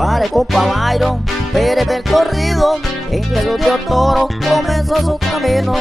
para el compa Byron Pérez del corrido En que dio toro comenzó su camino.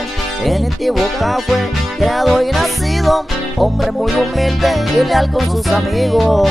En Intibucá fue creado y nacido Hombre muy humilde y leal con sus amigos.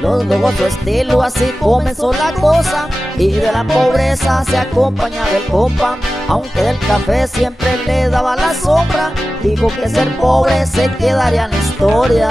Luego su estilo, así comenzó la cosa Y de la pobreza se acompañaba el compa Aunque del café siempre le daba la sombra Dijo que ser pobre se quedaría en la historia.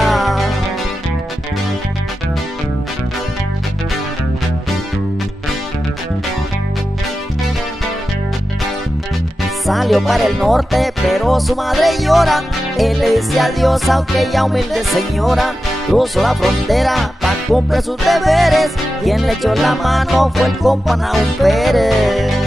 Salió para el norte, pero su madre llora. Él le dice adiós, aunque ya humilde señora. Cruzó la frontera para cumplir sus deberes. Quien le echó la mano fue el compa Pérez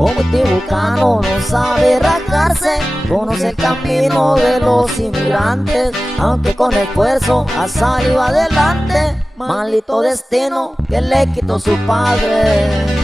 Como tibucano no sabe rascarse. Conoce el camino de los inmigrantes. Aunque con esfuerzo ha salido adelante. Maldito destino que le quitó su padre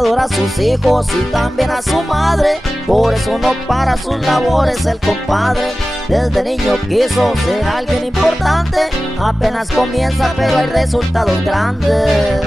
adora a sus hijos y también a su madre. Por eso no para sus labores el compadre. Desde niño quiso ser alguien importante. Apenas comienza, pero hay resultados grandes.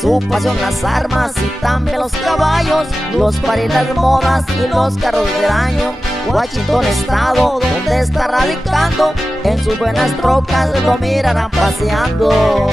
Su pasión las armas y también los caballos, los pares, las modas y los carros de año. Washington estado donde está radicando. En sus buenas trocas lo mirarán paseando.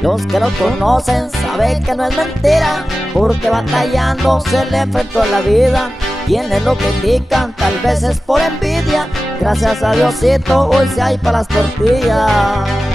Los que lo conocen saben que no es mentira Porque batallando se le enfrentó la vida. Quienes lo critican tal vez es por envidia. Gracias a Diosito hoy se hay para las tortillas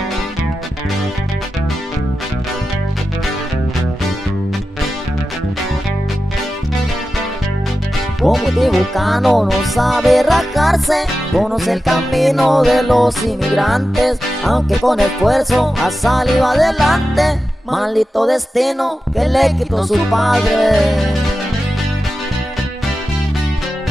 Como tibucano no sabe rascarse, conoce el camino de los inmigrantes, aunque con esfuerzo ha salido adelante, maldito destino que le quitó su padre.